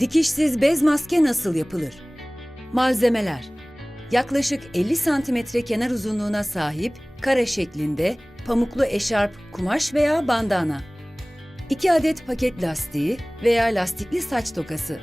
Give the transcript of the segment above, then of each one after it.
Dikişsiz bez maske nasıl yapılır? Malzemeler Yaklaşık 50 santimetre kenar uzunluğuna sahip kare şeklinde pamuklu eşarp, kumaş veya bandana. 2 adet paket lastiği veya lastikli saç tokası.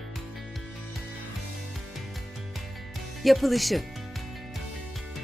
Yapılışı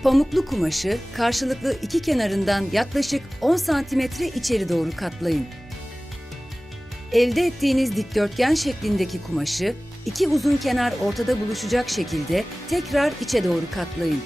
Pamuklu kumaşı karşılıklı iki kenarından yaklaşık 10 santimetre içeri doğru katlayın. Elde ettiğiniz dikdörtgen şeklindeki kumaşı iki uzun kenar ortada buluşacak şekilde tekrar içe doğru katlayın.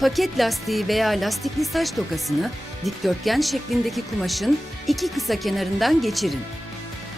Paket lastiği veya lastikli saç tokasını dikdörtgen şeklindeki kumaşın iki kısa kenarından geçirin.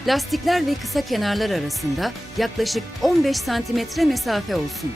Lastikler ve kısa kenarlar arasında yaklaşık 15 santimetre mesafe olsun.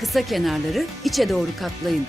Kısa kenarları içe doğru katlayın.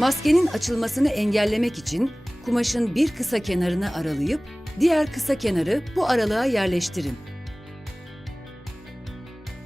Maskenin açılmasını engellemek için kumaşın bir kısa kenarını aralayıp diğer kısa kenarı bu aralığa yerleştirin.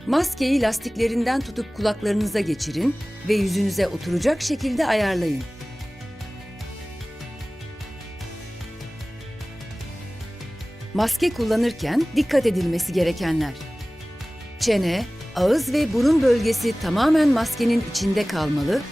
Maskeyi lastiklerinden tutup kulaklarınıza geçirin ve yüzünüze oturacak şekilde ayarlayın. Maske kullanırken dikkat edilmesi gerekenler. Çene, ağız ve burun bölgesi tamamen maskenin içinde kalmalı,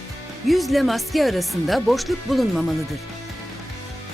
yüzle maske arasında boşluk bulunmamalıdır.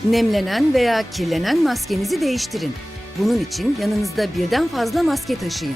Nemlenen veya kirlenen maskenizi değiştirin. Bunun için yanınızda birden fazla maske taşıyın.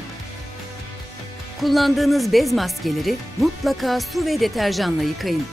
Kullandığınız bez maskeleri mutlaka su ve deterjanla yıkayın.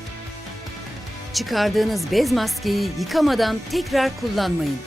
Çıkardığınız bez maskeyi yıkamadan tekrar kullanmayın.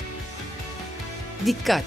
Dikkat!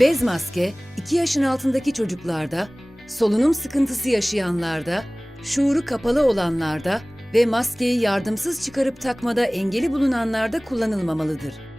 Bez maske 2 yaşın altındaki çocuklarda, solunum sıkıntısı yaşayanlarda, şuuru kapalı olanlarda ve maskeyi yardımsız çıkarıp takmada engeli bulunanlarda kullanılmamalıdır.